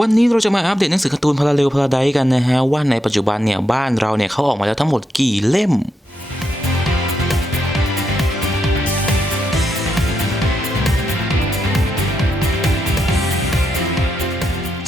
วันนี้เราจะมาอัปเดตหนังสือการ์ตูนพาราเรลพาราไดกันนะฮะว่าในปัจจุบันเนี่ยบ้านเราเนี่ยเขาออกมาแล้วทั้งหมดกี่เล่ม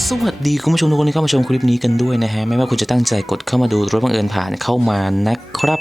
สวัสดีคุณผู้ชมทุกคนที่เข้ามาชมคลิปนี้กันด้วยนะฮะ ไม่ว่าคุณจะตั้งใจกดเข้ามาดูหรือบังเอิญผ่านเข้ามานะครับ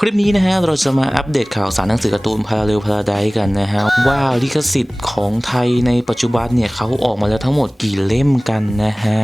คลิปนี้นะฮะเราจะมาอัปเดตข่าวสารหนังสือการ์ตูนพาราเรลพาราไดกันนะฮะว่าลิขสิทธิ์ของไทยในปัจจุบันเนี่ยเขาออกมาแล้วทั้งหมดกี่เล่มกันนะฮะ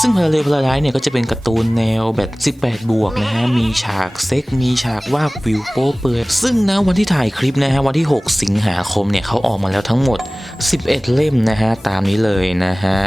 ซึ่งพาราเรลพาราไดเนี่ยก็จะเป็นการ์ตูนแนวแบบ 18 บวกนะฮะมีฉากเซ็กมีฉากวาบวิวโป๊เปือยซึ่งนะวันที่ถ่ายคลิปนะฮะวันที่ 6 สิงหาคมเนี่ยเขาออกมาแล้วทั้งหมด 11 เล่มนะฮะตามนี้เลยนะฮะ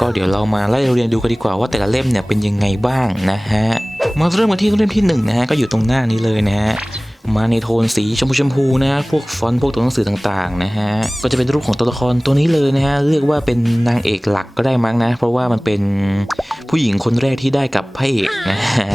ก็เดี๋ยวเรามาไล่เรียนดูกันดีกว่าว่าแต่ละเล่มเนี่ยเป็นยังไงบ้างนะฮะมาเริ่มกันที่เล่มที่หนึ่งนะฮะก็อยู่ตรงหน้านี้เลยนะฮะมาในโทนสีชมพูชมพูนะฮะพวกฟอนต์พวกตัวหนังสือต่างๆนะฮะก็จะเป็นรูปของตัวละครตัวนี้เลยนะฮะเรียกว่าเป็นนางเอกหลักก็ได้มั้งนะ เพราะว่ามันเป็นผู้หญิงคนแรกที่ได้กับพระเอกนะฮะ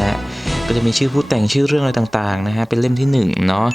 ก็จะมีชื่อผู้แต่งชื่อเรื่องอะไรต่างๆนะฮะเป็นเล่มที่หนึ่งเนาะ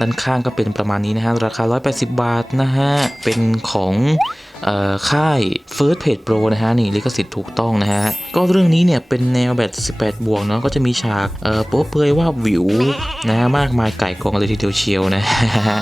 ด้านข้างก็เป็นประมาณนี้นะฮะราคา 180 บาทนะฮะเป็นของ ค่าย First Page Pro นะฮะนี่ลิขสิทธิ์ถูกต้องนะฮะ ก็เรื่องนี้เนี่ยเป็นแนวแบบ 18 บวกเนาะก็จะมีฉากเออโป๊เปลือยว่าวิวนะฮะมากมายไก่กองเลยทีเดียวเชียวนะฮะ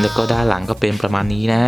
แล้วก็ด้านหลังก็เป็นประมาณนี้นะ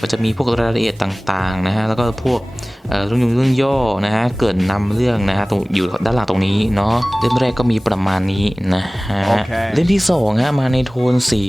ก็จะมีพวกรายละเอียดต่างๆนะฮะแล้วก็พวกเอ่อเรื่องยุ่งเรื่องย่อนะฮะเกิดนำเรื่องนะฮะตรงอยู่ด้านหลังตรงนี้เนาะเล่มแรกก็มีประมาณนี้นะฮะโอเคเล่มที่สองฮะมาในโทนสี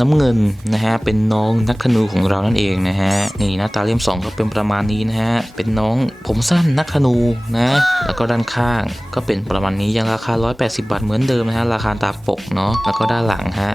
น้ำเงินนะฮะเป็นน้องนักธนูของเรานั่นเองนะฮะนี่หน้าตาเล่มสองก็เป็นประมาณนี้นะฮะเป็นน้องผมสั้นนักธนูนะแล้วก็ด้านข้างก็เป็นประมาณนี้ยังราคา 180 บาทเหมือนเดิมนะฮะราคาตามปกเนาะแล้วก็ด้านหลังฮะ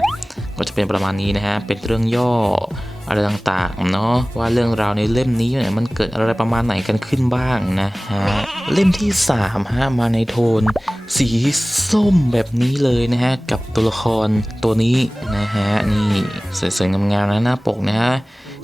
ก็จะเป็นประมาณนี้นะฮะเป็นเรื่องย่อ อะไรต่างๆเนาะว่าเรื่องราวในเล่มนี้เนี่ยมันเกิดอะไรประมาณไหนกันขึ้นบ้างนะฮะเล่มที่3ฮะมาในโทน สีส้มแบบนี้เลยนะฮะกับตัวละครตัวนี้นะฮะนี่สวยๆงามๆนะหน้าปกนะฮะ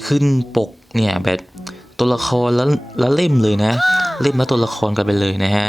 ขึ้นปกเนี่ยแบบตัวละครแล้วแล้วเล่มเลยนะ เล่มแล้วตัวละครกันไปเลยนะฮะ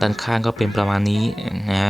ด้านข้างก็เป็นประมาณนี้นะ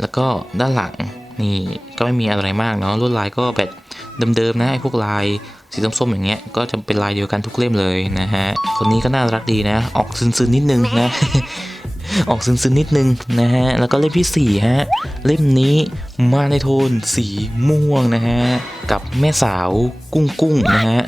แล้วก็ด้านหลังนี่ก็ไม่มีอะไรมากเนาะลวดลายก็แบบเดิมๆนะไอ้พวกลาย สีส้มๆอย่างเงี้ยก็จะเป็นลายเดียวกันทุกเล่มเลยนะฮะ คนนี้ก็น่ารักดีนะ ออกซึนๆนิดนึงนะ ออกซึนๆนิดนึงนะฮะ แล้วก็เล่มที่4ฮะ เล่มนี้มาในโทนสีม่วงนะฮะ กับแม่สาวกุ้งกุ้งนะฮะ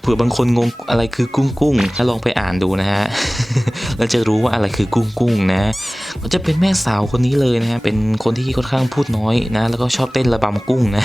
เผื่อบางคนงงอะไรคือกุ้งกุ้งถ้าลองไปอ่านดูนะฮะ แล้วจะรู้ว่าอะไรคือกุ้งกุ้งนะ ก็จะเป็นแม่สาวคนนี้เลยนะฮะ เป็นคนที่ค่อนข้างพูดน้อยนะ แล้วก็ชอบเต้นระบำกุ้งนะ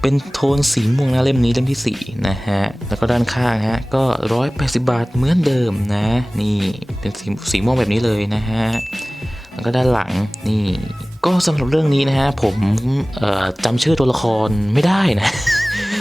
เป็นโทนสีม่วงนะเล่มนี้เล่มที่ 4 นะฮะ แล้วก็ด้านข้างฮะก็180บาทเหมือนเดิมนะ นี่เป็นสีสีม่วงแบบนี้เลยนะฮะ แล้วก็ด้านหลังนี่ก็สำหรับเรื่องนี้นะฮะผมจำชื่อตัวละครไม่ได้นะ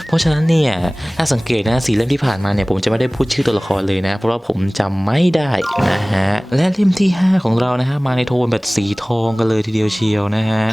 เพราะฉะนั้นเนี่ยถ้าสังเกตนะสีเล่มที่ผ่านมาเนี่ยผมจะไม่ได้พูดชื่อตัวละครเลยนะ เพราะว่าผมจำไม่ได้นะฮะและเล่มที่ 5 ของเรานะฮะมาในโทนแบบสีทองกันเลยทีเดียวเชียวนะฮะ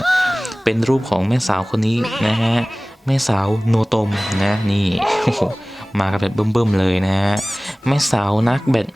เป็นรูปของแม่สาวคนนี้นะฮะ แม่สาวโนตมนะนี่มากันแบบเบิ่มๆเลยนะฮะแม่สาวนักแบบ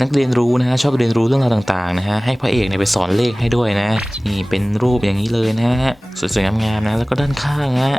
นักเรียนรู้นะฮะชอบเรียนรู้เรื่องราวต่างๆนะฮะให้พระเอกเนี่ยไปสอนเลขให้ด้วยนะ นี่เป็นรูปอย่างนี้เลยนะฮะสวยๆงามๆนะแล้วก็ด้านข้างฮะ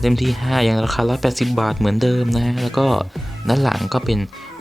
เล่มที่ 5 ยังราคา 180 บาทเหมือนเดิมนะฮะแล้วก็ด้านหลังก็เป็น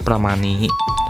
ประมาณนี้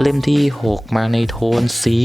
เล่มที่ 6 มาในโทนสี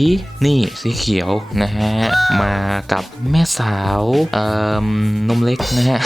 นี่สีเขียวนะฮะมากับแม่สาวเอ่อนมเล็กนะฮะ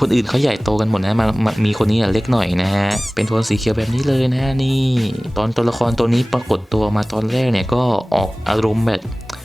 คนอื่นเขาใหญ่โตกันหมดนะมามามีคนนี้เล็กหน่อยนะฮะเป็นโทนสีเขียวแบบนี้เลยนะฮะนี่ ตอนตัวละครตัวนี้ปรากฏตัวมาตอนแรกเนี่ยก็ออกอารมณ์แบบ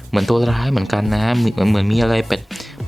เหมือนตัวร้ายเหมือนกันนะฮะเหมือนเหมือนมีอะไรแบบ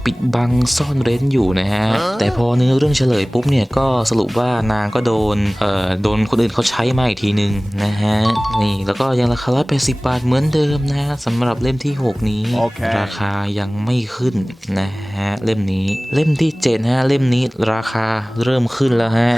ปิดบังซ่อนเร้นอยู่นะฮะ แต่พอเนื้อเรื่องเฉลยปุ๊บเนี่ยก็สรุปว่านางก็โดน เอ่อ โดนคนอื่นเขาใช้มาอีกทีนึงนะฮะ นี่แล้วก็ยังราคา180บาทเหมือนเดิมนะฮะสำหรับเล่มที่ 6 นี้โอเคราคายังไม่ขึ้นนะฮะ เล่มนี้ เล่มที่7ฮะ เล่มนี้ราคาเริ่มขึ้นแล้วฮะ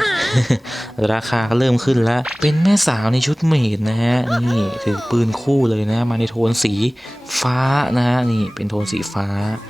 ราคาเริ่มขึ้นแล้ว เป็นแม่สาวในชุดเมดนะฮะ นี่ถือปืนคู่เลยนะ มาในโทนสีฟ้านะฮะ นี่เป็นโทนสีฟ้า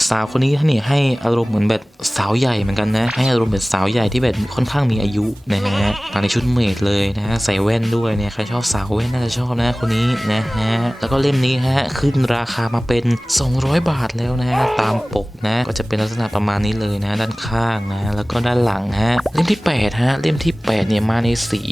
สาวคนนี้ท่านนี่ให้อารมณ์เหมือนแบบสาวใหญ่เหมือนกันนะ ให้อารมณ์แบบสาวใหญ่ที่แบบค่อนข้างมีอายุนะฮะมาในชุดเมดเลยนะฮะใส่แว่นด้วยเนี่ยใครชอบสาวแว่นน่าจะชอบนะคนนี้นะฮะแล้วก็เล่มนี้ฮะขึ้นราคามาเป็น 200 บาทแล้วนะฮะตามปกนะก็จะเป็นลักษณะประมาณนี้เลยนะด้านข้างนะแล้วก็ด้านหลังฮะเล่มที่8ฮะเล่มที่8เนี่ยมาในสี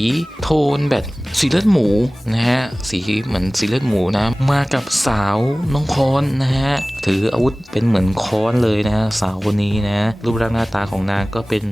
โทนแบบ สีเลือดหมูนะฮะสีเหมือนสีเลือดหมูนะ มากับสาวน้องคอนนะฮะถืออาวุธเป็นเหมือนค้อนเลยนะฮะสาวคนนี้นะรูปร่างหน้าตาของนางก็เป็น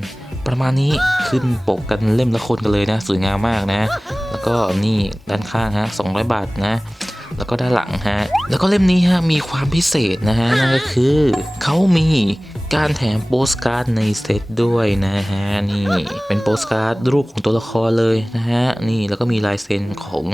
ประมาณนี้ขึ้นปกกันเล่มละคนกันเลยนะสวยงามมากนะ แล้วก็นี่ด้านข้างฮะ200 บาทนะ แล้วก็ด้านหลังฮะ แล้วก็เล่มนี้ฮะมีความพิเศษนะฮะนั่นก็คือเขามีการแถมโปสการ์ดในเซตด้วยนะฮะนี่เป็นโปสการ์ดรูปของตัวละครเลยนะฮะนี่แล้วก็มีลายเซ็นของ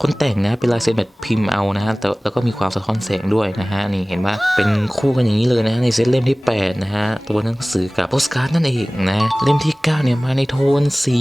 คนแต่งนะเป็นลายเซ็นแบบพิมพ์เอานะฮะแต่แล้วก็มีความสะท้อนแสงด้วยนะฮะนี่เห็นปะเป็นคู่กันอย่างนี้เลยนะในเซตเล่มที่ 8 นะฮะตัวหนังสือกับโปสการ์ดนั่นเองนะเล่มที่ 9 เนี่ยมาในโทนสี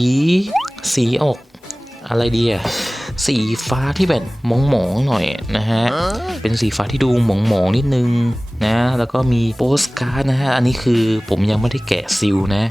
สีออกอะไรดีอะ สีฟ้าที่แบบหมองๆหน่อยนะฮะ เป็นสีฟ้าที่ดูหมองๆนิดนึงนะ แล้วก็มีโปสการ์ดนะฮะ อันนี้คือผมยังไม่ได้แกะซิลนะ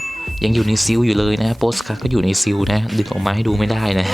ยังอยู่ในซิลอยู่เลยนะโปสการ์ดก็อยู่ในซิลนะดึงออกมาให้ดูไม่ได้นะ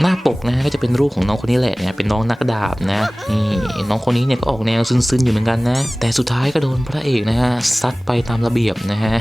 หน้าปกนะก็จะเป็นรูปของน้องคนนี้แหละเนี่ยเป็นน้องนักดาบนะนี่น้องคนนี้เนี่ยก็ออกแนวซึนๆอยู่เหมือนกันนะ แต่สุดท้ายก็โดนพระเอกนะฮะซัดไปตามระเบียบนะฮะ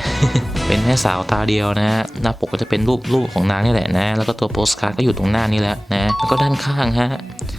เป็นแม่สาวตาเดียวนะหน้าปกก็จะเป็นรูปรูปของนางนี่แหละนะ แล้วก็ตัวโปสการ์ดก็อยู่ตรงหน้านี่แหละนะแล้วก็ด้านข้างฮะ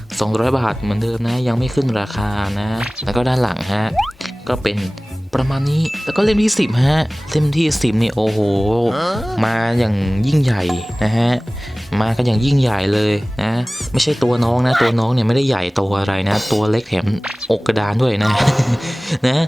200 บาทเหมือนเดิมนะ ยังไม่ขึ้นราคานะ แล้วก็ด้านหลังฮะก็เป็น ประมาณนี้แล้วก็เล่มที่ 10ฮะเล่มที่ 10นี่โอ้โห มาอย่างยิ่งใหญ่นะฮะมากันอย่างยิ่งใหญ่เลยนะ ไม่ใช่ตัวน้องนะ ตัวน้องเนี่ยไม่ได้ใหญ่โตอะไรนะ ตัวเล็กแถมอกกระดานด้วยนะนะ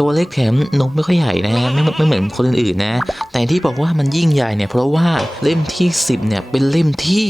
ตัวเล็กแถมนมไม่ค่อยใหญ่นะไม่ไม่เหมือนคนอื่นๆนะ แต่ที่บอกว่ามันยิ่งใหญ่เนี่ยเพราะว่าเล่มที่ 10เนี่ยเป็นเล่มที่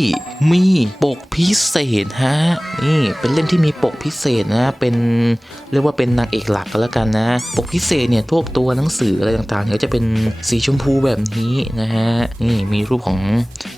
มีปกพิเศษฮะนี่เป็นเล่มที่มีปกพิเศษนะ เป็นเรียกว่าเป็นนางเอกหลักกันแล้วกันนะ ปกพิเศษเนี่ยพวกตัวหนังสืออะไรต่างๆเนี่ยจะเป็นสีชมพูแบบนี้นะฮะนี่มีรูปของ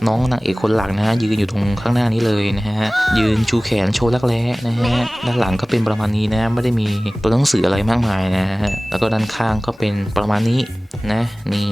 น้องนางเอกคนหลักนะฮะยืนอยู่ตรงข้างหน้านี้เลยนะฮะยืนชูแขนโชว์รักแร้นะฮะด้านหลังก็เป็นประมาณนี้นะไม่ได้มีตัวหนังสืออะไรมากมายนะฮะแล้วก็ด้านข้างก็เป็นประมาณนี้นะนี่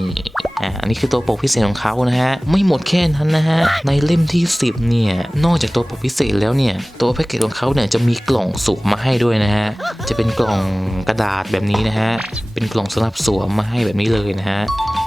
อ่าอันนี้คือตัวปกพิเศษของเขานะฮะ ไม่หมดแค่นั้นนะฮะ ในเล่มที่ 10 เนี่ย นอกจากตัวปกพิเศษแล้วเนี่ย ตัวแพ็กเกจของเขาเนี่ยจะมีกล่องสวมมาให้ด้วยนะฮะ จะเป็นกล่องกระดาษแบบนี้นะฮะ เป็นกล่องสำหรับสวมมาให้แบบนี้เลยนะฮะ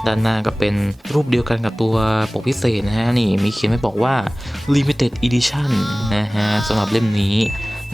ด้านหน้าก็เป็นรูปเดียวกันกับตัวปกพิเศษนะฮะ นี่มีเขียนไว้บอกว่า limited edition นะฮะสำหรับเล่มนี้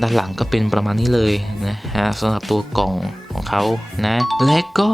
ด้านหลังก็เป็นประมาณนี้เลยนะฮะสำหรับตัวกล่อง ของเขานะ และก็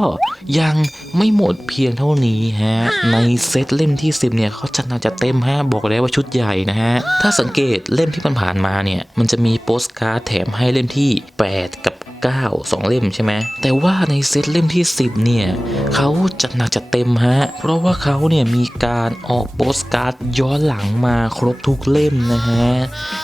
ยังไม่หมดเพียงเท่านี้ฮะ ในเซตเล่มที่ 10 เนี่ยเขาจัดหนักจัดเต็มฮะ บอกแล้วว่าชุดใหญ่นะฮะ ถ้าสังเกตเล่มที่มันผ่านมาเนี่ย มันจะมีโปสการ์ดแถมให้เล่มที่ 8 กับ9 2 เล่มใช่ไหมแต่ว่าในเซตเล่มที่ 10 เนี่ยเขาจัดหนักจัดเต็มฮะ เพราะว่าเขาเนี่ยมีการออกโปสการ์ดย้อนหลังมาครบทุกเล่มนะฮะ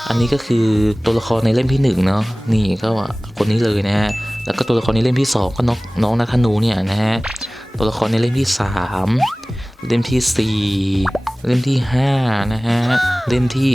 อันนี้ก็คือตัวละครในเล่มที่1เนาะนี่ก็คนนี้เลยนะฮะ แล้วก็ตัวละครในเล่มที่ 2 ก็น้องน้องนัทธนูเนี่ยนะฮะตัวละครในเล่มที่ 3 เล่มที่ 4 เล่มที่ 5 นะฮะเล่มที่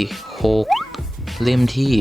6 เล่มที่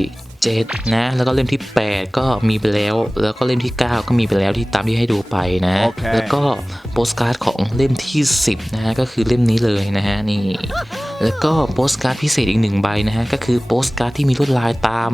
7นะแล้วก็เล่มที่ 8 ก็มีไปแล้ว แล้วก็เล่มที่ 9 ก็มีไปแล้วที่ตามที่ให้ดูไปนะโอเคแล้วก็โปสการ์ดของเล่มที่ 10 นะฮะก็คือเล่มนี้เลยนะฮะนี่ แล้วก็โปสการ์ดพิเศษอีกหนึ่งใบนะฮะก็คือโปสการ์ดที่มีลวดลายตาม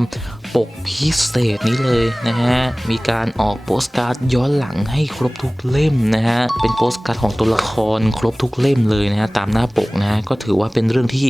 ปกพิเศษนี้เลยนะฮะมีการออกโปสการ์ดย้อนหลังให้ครบทุกเล่มนะฮะเป็นโปสการ์ดของตัวละครครบทุกเล่มเลยนะฮะตามหน้าปกนะฮะก็ถือว่าเป็นเรื่องที่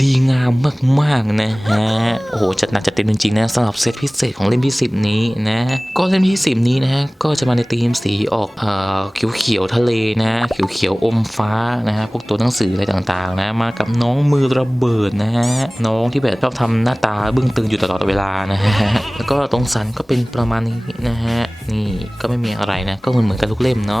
ดีงามมากๆนะฮะโอ้โหจัดหนักจัดเต็มจริงๆนะสำหรับเซตพิเศษของเล่มที่ 10 นี้นะก็เล่มที่ 10 นี้นะฮะก็จะมาในธีมสีออกเอ่อเขียวๆทะเลนะเขียวเขียวๆอมฟ้านะฮะพวกตัวหนังสืออะไรต่างๆนะมากับน้องมือระเบิดนะฮะน้องที่แบบชอบทำหน้าตาบึ้งตึงอยู่ตลอดเวลานะฮะแล้วก็ตรงสันก็เป็นประมาณนี้นะฮะนี่ก็ไม่มีอะไรนะ ก็เหมือนเหมือนกันทุกเล่มเนา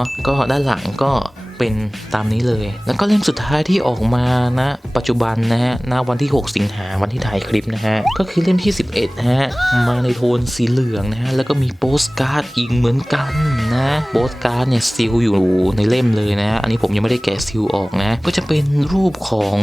ะก็ด้านหลังก็ เป็นตามนี้เลย แล้วก็เล่มสุดท้ายที่ออกมานะปัจจุบันนะฮะณวันที่ 6 สิงหาวันที่ถ่ายคลิปนะฮะก็คือเล่มที่ 11นะฮะมาในโทนสีเหลืองนะฮะแล้วก็มีโปสการ์ดอีกเหมือนกันนะโปสการ์ดเนี่ยซิลอยู่ในเล่มเลยนะอันนี้ผมยังไม่ได้แกะซิลออกนะ ก็จะเป็นรูปของ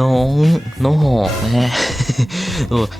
น้องน้องหอกนะฮะ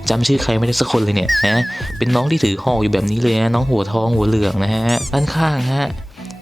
จำชื่อใครไม่ได้สักคนเลยเนี่ยนะเป็นน้องที่ถือหอกอยู่แบบนี้เลยนะน้องหัวทองหัวเหลืองนะฮะด้านข้างฮะ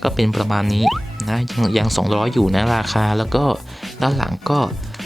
ก็เป็นประมาณนี้ นะยังยัง 200 อยู่นะราคาแล้วก็ด้านหลังก็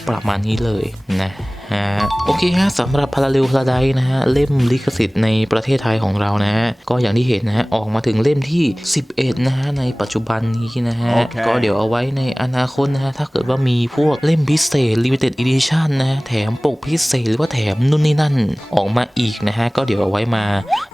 ประมาณนี้เลยนะฮฮะโอเคฮะสำหรับพาราเรลพาราไดนะฮะเล่มลิขสิทธิ์ในประเทศไทยของเรานะฮะก็อย่างที่เห็นนะฮะออกมาถึงเล่มที่ 11 นะฮะในปัจจุบันนี้นะฮะโอเคก็เดี๋ยวเอาไว้ในอนาคตนะฮะถ้าเกิดว่ามีพวกเล่มพิเศษ limited edition นะฮะแถมปกพิเศษหรือว่าแถมนู่นนี่นั่นออกมาอีกนะฮะก็เดี๋ยวเอาไว้มา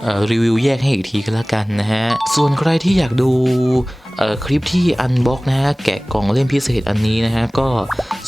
เอ่อรีวิวแยกให้อีกทีกันละกันนะฮะส่วนใครที่อยากดูเอ่อ คลิปที่อันบ็อกนะฮะแกะกล่องเล่มพิเศษอันนี้นะฮะก็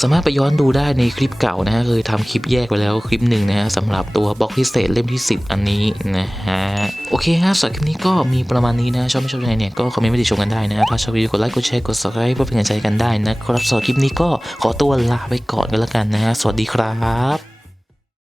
สามารถไปย้อนดูได้ในคลิปเก่านะฮะเคยทำคลิปแยกไปแล้วคลิปหนึ่งนะฮะสำหรับตัวบล็อกพิเศษเล่มที่ 10 อันนี้นะฮะโอเคฮะสำหรับคลิปนี้ก็มีประมาณนี้นะชอบไม่ชอบยังไงเนี่ยก็คอมเมนต์มาติชมกันได้นะฮะถ้าชอบวิดีโอกดไลค์กดแชร์กด subscribe เพื่อเป็นกำลังใจกันได้นะครับสำหรับคลิปนี้ก็ขอตัวลาไปก่อนกันแล้วกันนะฮะสวัสดีครับ